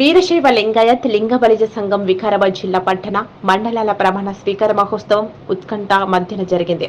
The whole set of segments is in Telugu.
వీరశైవ లింగాయత్ లింగ బలిజ సంఘం వికారాబాద్ జిల్లా పట్టణ మండలాల ప్రమాణ స్వీకార మహోత్సవం ఉత్కంఠ మధ్యన జరిగింది.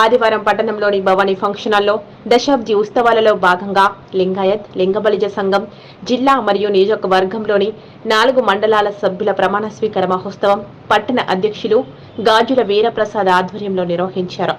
ఆదివారం పట్టణంలోని భవానీ ఫంక్షన్ హాల్లో దశాబ్ది ఉత్సవాలలో భాగంగా లింగాయత్ లింగ బలిజ సంఘం జిల్లా మరియు నియోజకవర్గంలోని నాలుగు మండలాల సభ్యుల ప్రమాణ స్వీకార మహోత్సవం పట్టణ అధ్యక్షులు గాజుల వీరప్రసాద్ ఆధ్వర్యంలో నిర్వహించారు.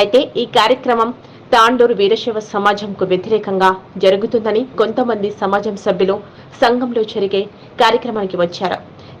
అయితే ఈ కార్యక్రమం తాండూరు వీరశైవ సమాజంకు వ్యతిరేకంగా జరుగుతుందని కొంతమంది సమాజం సభ్యులు సంఘంలో జరిగే కార్యక్రమానికి వచ్చారు.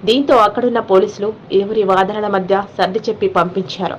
దీంతో అక్కడున్న పోలీసులు ఇరువురి వాదనల మధ్య సర్ది చెప్పి పంపించారు.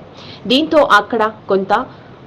దీంతో అక్కడ కొంత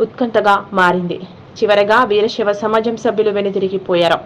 ఉత్కంఠగా మారింది. చివరగా వీరశైవ సమాజం సభ్యులు వెనుదిరిగిపోయారు.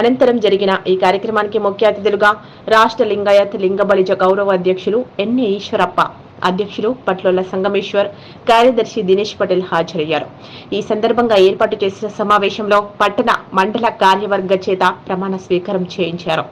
అనంతరం జరిగిన ఈ కార్యక్రమానికి ముఖ్య అతిథులుగా రాష్ట్ర లింగాయత్ లింగబలిజ గౌరవ అధ్యక్షులు ఎన్ఏ ఈశ్వరప్ప అధ్యక్షులు పట్లోల సంగమేశ్వర్ కార్యదర్శి దినేష్ పటేల్ హాజరయ్యారు. ఈ సందర్భంగా ఏర్పాటు చేసిన సమావేశంలో పట్టణ మండల కార్యవర్గ చేత ప్రమాణ స్వీకారం చేయించారు.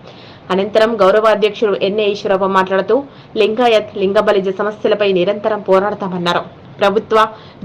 అనంతరం గౌరవ అధ్యక్షుడు ఎన్ఏ ఈశ్వరరావు మాట్లాడుతూ లింగాయత్ లింగబలిజ సమస్యలపై నిరంతరం పోరాడతామన్నారు. ప్రభుత్వ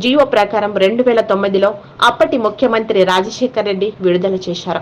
జీవో ప్రకారం రెండు వేల తొమ్మిదిలో అప్పటి ముఖ్యమంత్రి రాజశేఖర్ రెడ్డి విడుదల చేశారు.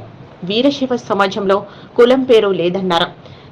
వీరశైవ సమాజంలో కులం పేరు లేదన్నారు.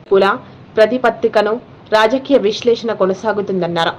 కుల ప్రతిపత్తికను రాజకీయ విశ్లేషణ కొనసాగుతుందన్నారు.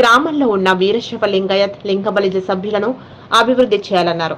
గ్రామంలో ఉన్న వీరశైవ లింగాయత్ లింగబలిజ సభ్యులను అభివృద్ధి చేయాలన్నారు.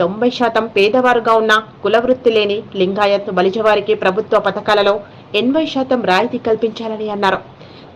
తొంభై శాతం పేదవారుగా ఉన్న కులవృత్తి లేని లింగాయత్ బలిజవారికి ప్రభుత్వ పథకాలలో ఎనభై శాతం రాయితీ కల్పించాలని అన్నారు.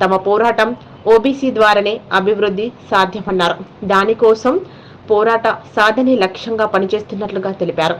తమ పోరాటం ఓబీసీ ద్వారానే అభివృద్ధి సాధ్యమన్నారు. దానికోసం పోరాట సాధనే లక్ష్యంగా పనిచేస్తున్నట్లుగా తెలిపారు.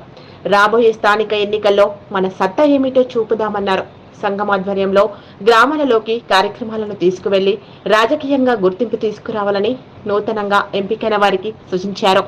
రాబోయే స్థానిక ఎన్నికల్లో మన సత్తా ఏమిటో చూపుదామన్నారు. సంఘం ఆధ్వర్యంలో గ్రామాలలోకి కార్యక్రమాలను తీసుకువెళ్ళి రాజకీయంగా గుర్తింపు తీసుకురావాలని నూతనంగా ఎంపికైన వారికి సూచించారు.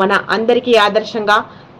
మన అందరికీ ఆదర్శంగా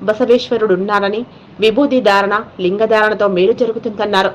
బసవేశ్వరుడు ఉన్నారని విభూది ధారణ లింగధారణతో మేలు జరుగుతుందన్నారు.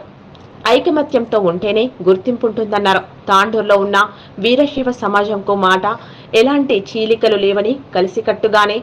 ఐకమత్యంతో ఉంటేనే గుర్తింపు ఉంటుందన్నారు తాండూరులో ఉన్న వీరశైవ సమాజంకు మాట ఎలాంటి చీలికలు లేవని కలిసికట్టుగానే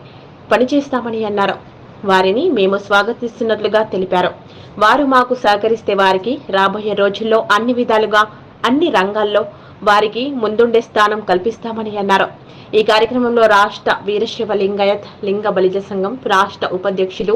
పనిచేస్తామని అన్నారు. వారిని మేము స్వాగతిస్తున్నట్లుగా తెలిపారు. వారు మాకు సహకరిస్తే వారికి రాబోయే రోజుల్లో అన్ని విధాలుగా అన్ని రంగాల్లో వారికి ముందుండే స్థానం కల్పిస్తామని అన్నారు. ఈ కార్యక్రమంలో రాష్ట్ర వీరశివ లింగాయత్ లింగ బలిజ సంఘం రాష్ట్ర ఉపాధ్యక్షులు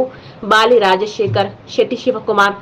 బాలి రాజశేఖర్ శెట్టి శివకుమార్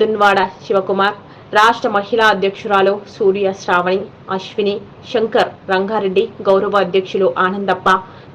దున్వాడ శివకుమార్ రాష్ట్ర మహిళా అధ్యక్షురాలు సూర్య శ్రావణి అశ్విని శంకర్ రంగారెడ్డి గౌరవ అధ్యక్షులు ఆనందప్ప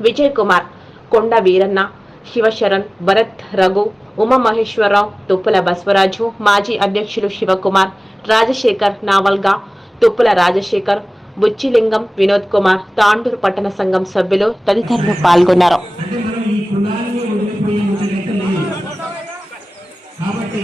విజయ్ కుమార్ కొండ వీరన్న శివశరణ్ భరత్ రఘు ఉమామహేశ్వరరావు తుప్పుల బస్వరాజు మాజీ అధ్యక్షులు శివకుమార్ రాజశేఖర్ నావల్గా తుప్పుల రాజశేఖర్ బుచ్చిలింగం వినోద్ కుమార్ తాండూరు పట్టణ సంఘం సభ్యులు తదితరులు పాల్గొన్నారు అంటే మనం ఈ కులాన్ని వదిలిపోయి ఉంచగైతే లేదు కాబట్టి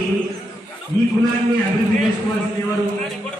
ఈ కులాన్ని అభివృద్ధి చేసుకోవాల్సింది ఎవరు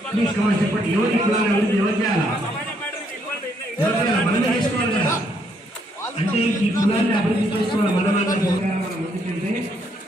ప్లీజ్ కమని చెప్పండి ఎవరు ఈ కులాన్ని అభివృద్ధి ఎవరు చేయాలా ఎవరు చేయాలా? మనమే చేసుకోవాలి కదా అంటే ఈ కులాన్ని అభివృద్ధి చేసుకోవడం వల్ల మన ప్రకారం మనం ముందుకెళ్తే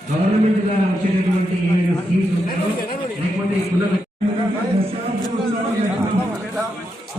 గవర్నమెంట్ ద్వారా వచ్చేటటువంటి ఏమైనా స్కీమ్స్ ఉంటాయో లేకపోతే ఈ కులం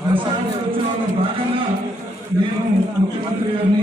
దశాబ్దోత్సవాల భాగంగా నేను ముఖ్యమంత్రి గారిని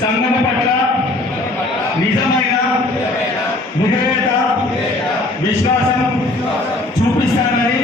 సంఘం పట్ల నిజమైన విధేయత విశ్వాసం చూపిస్తానని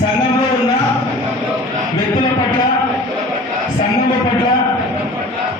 సంఘంలో ఉన్న వ్యక్తుల పట్ల సంఘం పట్ల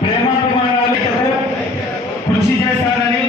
ప్రేమాభిమానాలతో కృషి చేస్తానని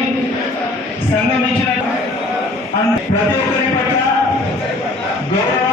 సంఘం ఇచ్చిన ప్రతి ఒక్కరి పట్ల గౌరవ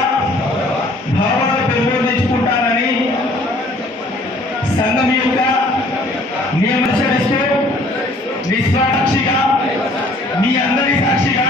భావాలు పెంపొందించుకుంటానని యొక్క నియమనిస్తూ నిష్పాక్షిగా మీ అందరి సాక్షిగా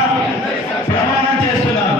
ప్రమాణం చేస్తున్నాను.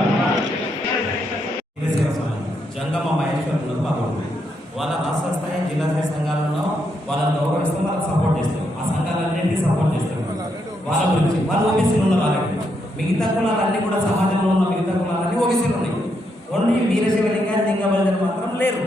జంగమ్మ మహేశ్వరం వాళ్ళ రాష్ట్ర స్థాయి జిల్లా స్థాయి సంఘాలలో వాళ్ళని గౌరవిస్తాం వాళ్ళకి సపోర్ట్ చేస్తాం ఆ సంఘాలన్నింటినీ సపోర్ట్ చేస్తాం వాళ్ళ గురించి వాళ్ళు ఓబీసీలు ఉన్న వాళ్ళకి. మిగతా కులాలన్నీ కూడా సమాజంలో ఉన్న మిగతా కులాలన్నీ ఓబీసీలు ఉన్నాయి. ఓన్లీ వీరశివలింగా లింగబలిజలు మాత్రం లేరు.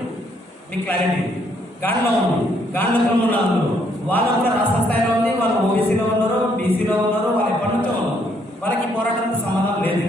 మీకు క్లారిటీ గాండ్లో ఉంది గాండ్ల కులం ఉన్న అందులో. వాళ్ళు కూడా రాష్ట్ర స్థాయిలో ఉంది వాళ్ళు ఓబీసీలో ఉన్నారు బీసీలో ఉన్నారు వాళ్ళు ఎప్పటి నుంచో ఉన్నారు. వాళ్ళకి పోరాటంతో సంబంధం లేదు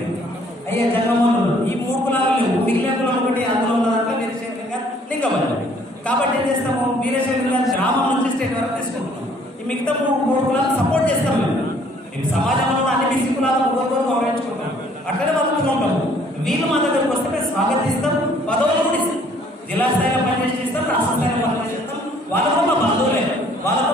అయ్యా జంగమోహన్ ఈ మూడు కులాలు లేవు. మిగిలిన కులం ఒకటి అందులో ఉన్నదంటే వీరశైవంగా లింగమని కాబట్టి ఏం చేస్తాము? వీరశైవంగా గ్రామం నుంచి స్టేట్ వరకు తీసుకుంటున్నాం. ఈ మిగతా మూడు మూడు కులాలు సపోర్ట్ చేస్తాం మేము. మేము సమాజంలో అన్ని బీసీ కులాలు ఒకరితో గౌరవించుకుంటాం. అట్లనే బతుకుతూ ఉంటాము. వీళ్ళు మా దగ్గరకు వస్తే మేము స్వాగతిస్తాం పదవులు కూడా ఇస్తాం. జిల్లా స్థాయిలో పనిచేసి ఇస్తాం రాష్ట్ర స్థాయిలో పనిచేసి ఇస్తాం.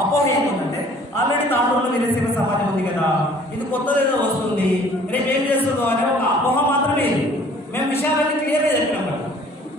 అపోహ ఏంటంటే ఆల్రెడీ దాంట్లో వీరశైవ సమాజం ఉంది కదా. ఇది కొత్తది ఏదో వస్తుంది. రేపు ఏం చేస్తుందో అనే ఒక అపోహ మాత్రమే ఇది. మేము విషయాలన్నీ క్లియర్గా చెప్పినాం కదా.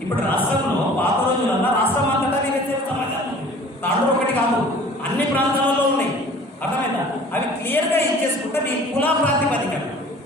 ఇప్పుడు రాష్ట్రంలో పాత రోజులన్నా రాష్ట్రం అంతటా వీరశైవ సమాజం తాండూరు ఒకటి కాదు అన్ని ప్రాంతాలలో ఉన్నాయి. అర్థమైందా? అవి క్లియర్గా ఇచ్చేసుకుంటే మీ కుల ప్రాతిపదిక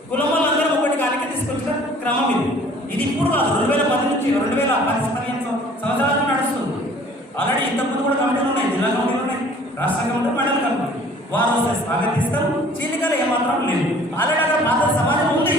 కులం వాళ్ళందరూ ఒకటి కాలికి తీసుకొచ్చిన క్రమం ఇది. ఇది ఇప్పుడు కాదు రెండు వేల పది నుంచి రెండు వేల పది పదిహేను సం- నడుస్తుంది. ఆల్రెడీ ఇంతకుముందు కూడా కమిటీలు ఉన్నాయి జిల్లా కమిటీలు ఉన్నాయి. రాష్ట్ర కమిటీ మండల కమిటీ వారు వస్తే స్వాగతిస్తాం చీలికలు ఏమాత్రం లేదు ఆల్రెడీ అక్కడ పాత సమాజం ఉంది.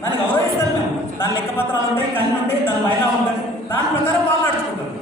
దాన్ని గౌరవిస్తాం మేము. దాని లెక్క పత్రాలు ఉంటాయి కన్ను ఉంటాయి దాని పైన ఉంటుంది దాని ప్రకారం వాళ్ళు నడుచుకుంటారు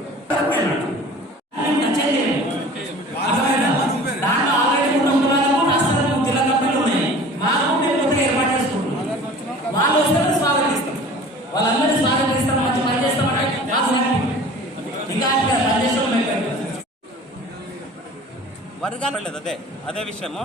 వర్గాలు లేదు అదే అదే విషయము.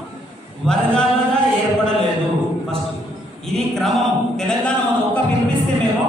వర్గాలుగా ఏర్పడలేదు. ఫస్ట్ ఇది క్రమం. తెలంగాణ మనం ఒక్క పిలిపిస్తే మేము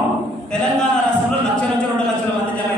తెలంగాణ రాష్ట్రంలో లక్ష నుంచి రెండు లక్షల మంది జమ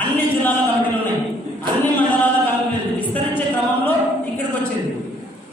అన్ని జిల్లాల కమిటీలు ఉన్నాయి. అన్ని మండలాల కమిటీలు విస్తరించే క్రమంలో ఇక్కడికి వచ్చింది.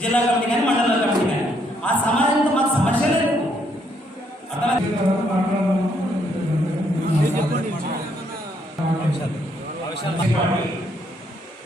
జిల్లా కమిటీ కానీ మండల కమిటీ కానీ. ఆ సమాజంతో మాకు సమస్య లేదు.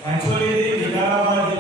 యాక్చువల్లీ ఇది వికారాబాద్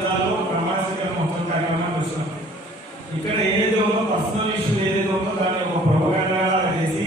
ఇక్కడ ఏదైతే ఉందో పర్సనల్ ఇష్యూ ఏదైతే ఉందో దాన్ని ఒక ప్రొపగండా చేసి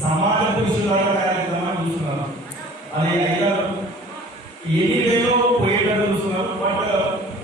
సమాజపు ఇష్యూలాగా కార్యక్రమాన్ని చూస్తున్నారు అది అయినా ఎనీ వేలో పోయేటట్టు చూస్తున్నారు? బట్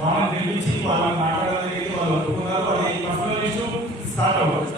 వాళ్ళని పిలిపించి వాళ్ళని మాట్లాడడం జరిగింది వాళ్ళు ఒప్పుకున్నారు. అది పర్సనల్ ఇష్యూ స్టార్ట్ అవ్వదు.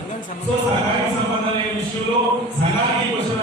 సో సంఘానికి సంబంధం లేని ఇష్యూలో సంఘానికి క్వశ్చన్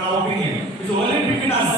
నా opinion it's only between us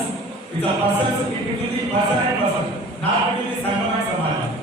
it's a person between the person and person not between the సంఘం అండ్ సమాజం.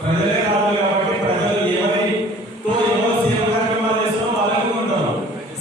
ప్రజలే రాదు కాబట్టి ప్రజలు ఎవరితో ఎవరు సేవ కార్యక్రమాలు చేస్తారో వాళ్ళకి ఉంటారు.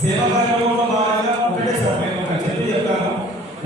సేవ కార్యక్రమంలో భాగంగా ఒకటే సార్ నేను చెప్పి చెప్తాను.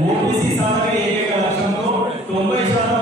ఓబీసీ సాధన ఏకైక లక్ష్యంతో తొంభై శాతం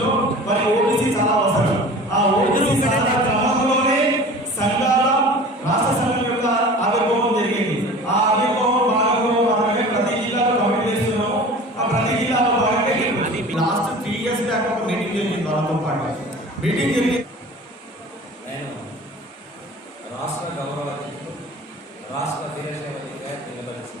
రాష్ట్ర వీరశైవగా నిలబడింది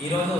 ఈరోజు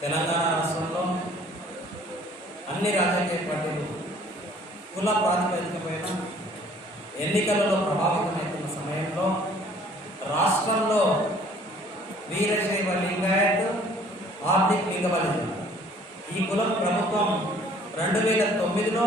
తెలంగాణ రాష్ట్రంలో అన్ని రాజకీయ పార్టీలు కుల ప్రాతిపదికమైన ఎన్నికలలో ప్రభావితమవుతున్న సమయంలో రాష్ట్రంలో వీరశైవ లింగాయత్ ఆర్థిక లింగబలిజం ఈ కులం ప్రభుత్వం రెండు వేల తొమ్మిదిలో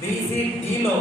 బీసీడీలో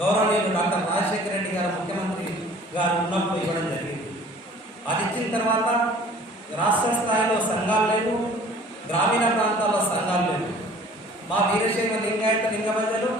గౌరవనీయులు డాక్టర్ రాజశేఖర రెడ్డి గారు ముఖ్యమంత్రి గారు ఉన్నప్పుడు ఇవ్వడం జరిగింది. అది ఇచ్చిన తర్వాత రాష్ట్ర స్థాయిలో సంఘాలు లేవు గ్రామీణ ప్రాంతాల్లో సంఘాలు లేవు. మా వీరశైవ లింగాయత లింగ ప్రజలు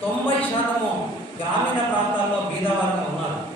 తొంభై శాతము గ్రామీణ ప్రాంతాల్లో బీదవారిగా ఉన్నారు.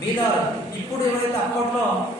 బీద ఇప్పుడు ఏవైతే అప్పట్లో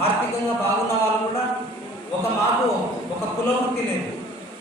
ఆర్థికంగా బాగున్న వాళ్ళు కూడా ఒక మాకు ఒక కులవృత్తి లేదు.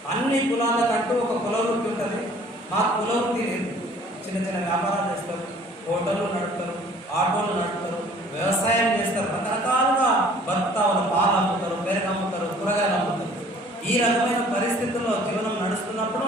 అన్ని కులాలకంటూ ఒక కులవృత్తి ఉంటుంది. మాకు కులవృత్తి లేదు. చిన్న చిన్న వ్యాపారాలు చేస్తారు హోటళ్ళు నడుపుతారు ఆటోలు నడుపుతారు వ్యవసాయం చేస్తారు రకరకాలుగా బతుకుతారు పాలు అమ్ముతారు పెరుగు అమ్ముతారు కూరగాయలు అమ్ముతారు. ఈ రకమైన పరిస్థితుల్లో జీవనం నడుస్తున్నప్పుడు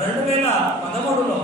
రెండు వేల పదమూడులో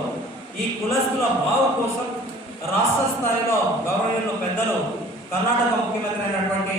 ఈ కులస్తుల బావు కోసం రాష్ట్ర స్థాయిలో గవర్నర్లు పెద్దలు కర్ణాటక ముఖ్యమంత్రి అయినటువంటి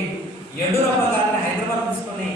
యడ్యూరప్ప గారిని హైదరాబాద్ తీసుకొని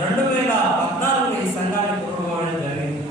రెండు వేల పద్నాలుగులో ఈ సంఘాన్ని పూర్వపోవడం జరిగింది.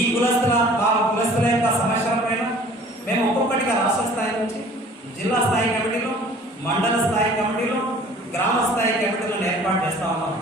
ఈ కులస్తుల ఆ కులస్తుల యొక్క సమస్యల పైన మేము ఒక్కొక్కటిగా రాష్ట్ర స్థాయి నుంచి జిల్లా స్థాయి కమిటీలు మండల స్థాయి కమిటీలు గ్రామ స్థాయి కమిటీలను ఏర్పాటు చేస్తా ఉన్నాం.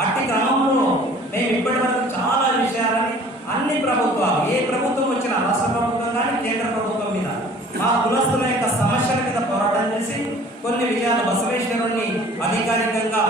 అట్టి క్రమంలో మేము ఇప్పటి వరకు చాలా విషయాలని అన్ని ప్రభుత్వాలు ఏ ప్రభుత్వం వచ్చినా రాష్ట్ర ప్రభుత్వం కానీ కేంద్ర ప్రభుత్వం మీద మా కులస్తుల యొక్క సమస్యల మీద పోరాటం చేసి కొన్ని విషయాలు బసవేశ్వరుని అధికారికంగా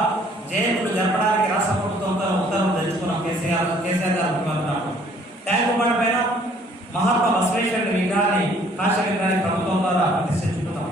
జయంతులు జరపడానికి రాష్ట్ర ప్రభుత్వంతో ఉత్తర్వులు తెలుసుకున్నాం కేసీఆర్ కేసీఆర్ గారు ముఖ్యమంత్రి ఉన్నప్పుడు. ట్యాంకు బండ పైన మహాత్మా బసవేశ్వరుని విగ్రహాన్ని కాశీ విగ్రహాన్ని ప్రభుత్వం ద్వారా ప్రతిష్ఠించుకున్నాం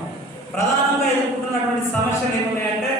ప్రధానంగా ఎదుర్కొంటున్నటువంటి సమస్యలు ఏమున్నాయంటే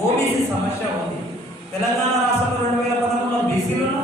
ఓబీసీ సమస్య ఉంది తెలంగాణ రాష్ట్రంలో రెండు వేల పదమూడులో బీసీలను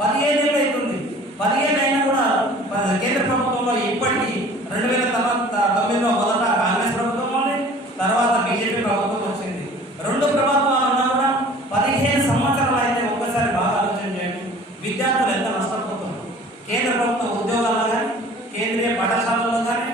పదిహేను ఏళ్ళు అవుతుంది పదిహేను అయినా కూడా ప- కేంద్ర ప్రభుత్వంలో ఇప్పటికీ రెండు వేల తర్వాత తొమ్మిదిలో మొదట కాంగ్రెస్ ప్రభుత్వం ఉంది తర్వాత బీజేపీ ప్రభుత్వం వచ్చింది. రెండు ప్రభుత్వాలు ఉన్నా కూడా పదిహేను సంవత్సరాలు అయితే ఒక్కసారి బాగా ఆలోచన చేయండి. విద్యార్థులు ఎంత నష్టపోతున్నారు? కేంద్ర ప్రభుత్వ ఉద్యోగాల్లో కానీ కేంద్రీయ పాఠశాలలో కానీ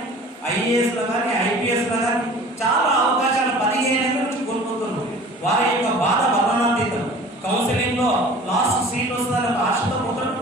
ఐఏఎస్లో కానీ ఐపీఎస్లో కానీ చాలా అవకాశాలు పదిహేను ఏళ్ళ నుంచి కోల్పోతున్నారు. వారి యొక్క బాధ వర్ణనాతీతం కౌన్సిలింగ్లో లాస్ట్ సీట్ వస్తుందని ఒక ఆశతో పోతాడు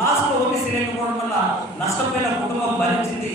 లాస్ట్ ఓబీసీ లేకపోవడం వల్ల నష్టపోయిన కుటుంబం భరించింది.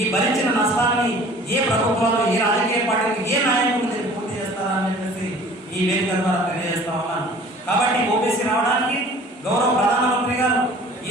ఈ భరించిన నష్టాన్ని ఏ ప్రభుత్వాలు ఏ రాజకీయ పార్టీలు ఏ నాయకులు దీన్ని పూర్తి చేస్తారని చెప్పేసి ఈ వేదిక ద్వారా తెలియజేస్తా ఉన్నాను. కాబట్టి ఓబీసీ రావడానికి గౌరవ ప్రధానమంత్రి గారు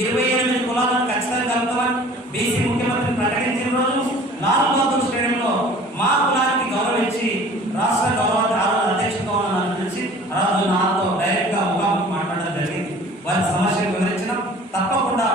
ఇరవై ఎనిమిది కులాలను ఖచ్చితంగా కలుపుతామని బీసీ ముఖ్యమంత్రి ప్రకటించిన రోజు లాల్ బహదూర్ స్టేడియంలో మా కులానికి గౌరవించి రాష్ట్ర గౌరవ అధ్యక్షుడు అధ్యక్షతో పిలిచి ఆ రోజు నాతో డైరెక్ట్గా ముఖాముఖి మాట్లాడడం జరిగింది. వారి సమస్యలు వివరించడం తప్పకుండా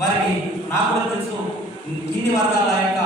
వారికి నాకు తెలుసు. కింది వర్గాల యొక్క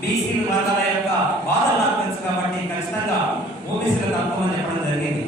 బీసీ వర్గాల యొక్క బాధలు నాకు తెలుసు కాబట్టి ఖచ్చితంగా ఓబీసీలకు తప్పమని చెప్పడం జరిగింది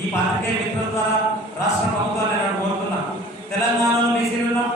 ఈ పాత్రికేయ మిత్రుల ద్వారా రాష్ట్ర ప్రభుత్వాన్ని నేను కోరుతున్నా తెలంగాణలో బీసీలు ఉన్నాం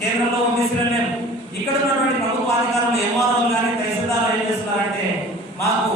కేంద్రంలో ఓబీసీలు లేము ఇక్కడ ఉన్నటువంటి ప్రభుత్వ అధికారులు ఎంఆర్ఓ కానీ తహసీల్దార్ ఏం చేస్తున్నారంటే మాకు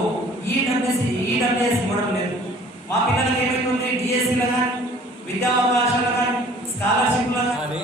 ఈ డబ్ల్యూసీ ఈ డబ్ల్యూఎస్ ఇవ్వడం లేదు మా పిల్లలకి ఏమైతుంది డిఎస్సీలు కానీ విద్యా అవకాశాలు కానీ స్కాలర్షిప్లు కానీ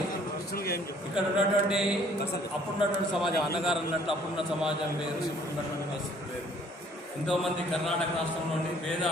కానీ ఇక్కడ ఉన్నటువంటి అప్పుడున్నటువంటి సమాజం అన్నగారు అన్నట్టు అప్పుడున్న సమాజం వేరు ఇప్పుడున్నటువంటి పరిస్థితి వేరు ఎంతోమంది కర్ణాటక రాష్ట్రంలోని పేద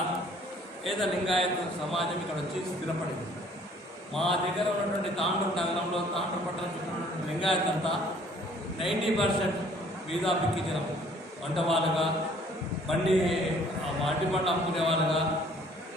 పేద లింగాయత సమాజం ఇక్కడ వచ్చి స్థిరపడింది. మా దగ్గర ఉన్నటువంటి తాండూరు నగరంలో తాండూరు పట్టణం చుట్టూ ఉన్నటువంటి లింగాయత్ అంతా నైంటీ పర్సెంట్ వీధా పిక్కించడం వంట వాళ్ళుగా బండి ఆ పంట అమ్ముకునే వాళ్ళుగా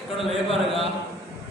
ఇక్కడ లేబర్గా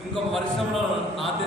ఇంకొక పరిశ్రమలో నాట్య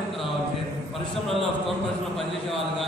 పరిశ్రమలలో స్టోన్ పరిశ్రమలో పనిచేసే వాళ్ళుగా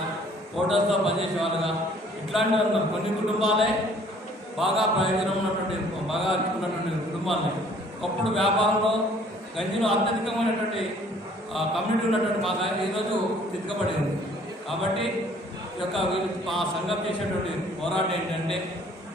హోటల్స్లో పనిచేసే వాళ్ళుగా ఇట్లాంటివి ఉన్నారు కొన్ని కుటుంబాలే బాగా ప్రయోజనం ఉన్నటువంటి బాగా ఉన్నటువంటి కుటుంబాలే. ఒకప్పుడు వ్యాపారంలో గంజిలో అత్యధికమైనటువంటి కమ్యూనిటీ ఉన్నటువంటి బాగా ఈరోజు తిరగబడింది కాబట్టి ఈ యొక్క వీళ్ళు మా సంఘం చేసేటువంటి పోరాటం ఏంటంటే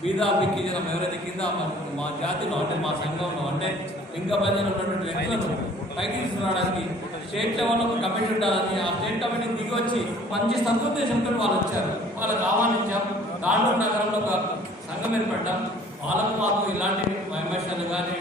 బీదా బిక్కి జనం ఎవరైతే కింద మా- మా జాతిలో అంటే మా సంఘంలో అంటే లింగ పైన ఉన్నటువంటి వ్యక్తులను పైకి తీసుకురావడానికి స్టేట్ లెవెల్లో ఒక కమిటీ ఉండాలని ఆ స్టేట్ కమిటీ దిగి వచ్చి మంచి సదుద్దేశంతో వాళ్ళు వచ్చారు. వాళ్ళకి ఆహ్వానించాం. దాంట్లో నగరంలో ఒక సంఘం ఏర్పడ్డాం. వాళ్ళకు మాకు ఇలాంటి వైమర్శలు కానీ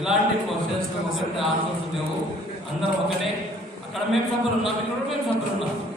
ఇలాంటి క్వశ్చన్స్ ఒకటి ఆన్సర్స్ లేవు అందరం ఒకటే. అక్కడ మేము సభ్యులు ఉన్నాం ఇక్కడ కూడా మేము సభ్యులు ఉన్నాం.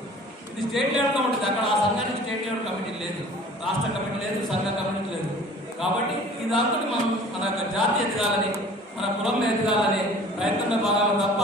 ఇది స్టేట్ లెవెల్లో ఉంటుంది. అక్కడ ఆ సంఘానికి స్టేట్ లెవెల్ కమిటీ లేదు. రాష్ట్ర కమిటీ లేదు సంఘ కమిటీ లేదు. కాబట్టి ఈ దాంతో మనం మన యొక్క జాతి ఎదగాలని మన కులం ఎదగాలని ప్రయత్నంలో భాగాలు తప్ప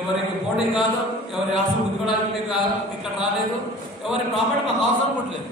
ఎవరికి పోటీ కాదు ఎవరి ఆశలు గుద్దుకోవడానికి ఇక్కడ రాలేదు ఎవరి ప్రాపర్టీ మాకు అవసరం ఉండలేదు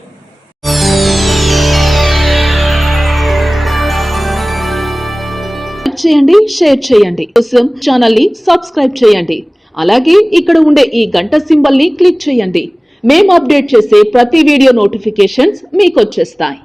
చేయండి షేర్ చేయండి. కోసం ఛానల్ని సబ్స్క్రైబ్ చేయండి. అలాగే ఇక్కడ ఉండే ఈ గంట సింబల్ని క్లిక్ చేయండి. మేము అప్డేట్ చేసే ప్రతి వీడియో నోటిఫికేషన్స్ మీకు వచ్చేస్తాయి.